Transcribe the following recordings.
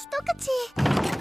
一口。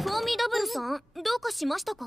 フォーミダブルさんどうかしましたか？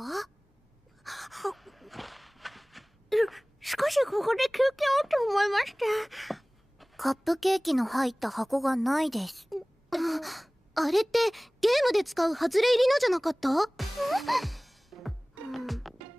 少しここで休憩をと思いまして。カップケーキの入った箱がないです。あれってゲームで使う外れ入りのじゃなかった？うん。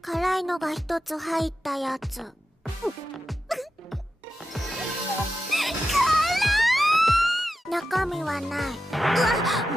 辛いのが一つ入ったやつ中身はない。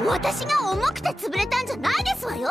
うわ私が重くて潰れたんじゃないですわよ。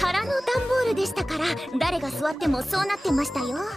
空の段ボールでしたから誰が座ってもそうなってましたよ。それはオフ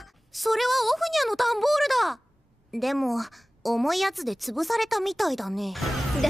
ニャの段ボールだ。でも重いやつで潰されたみたいだね。だ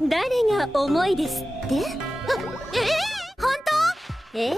誰が重いですって？ええ本当？ええ。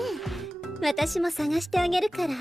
私も探してあげるから。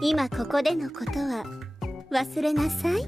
今ここでのことは忘れなさい。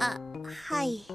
あはい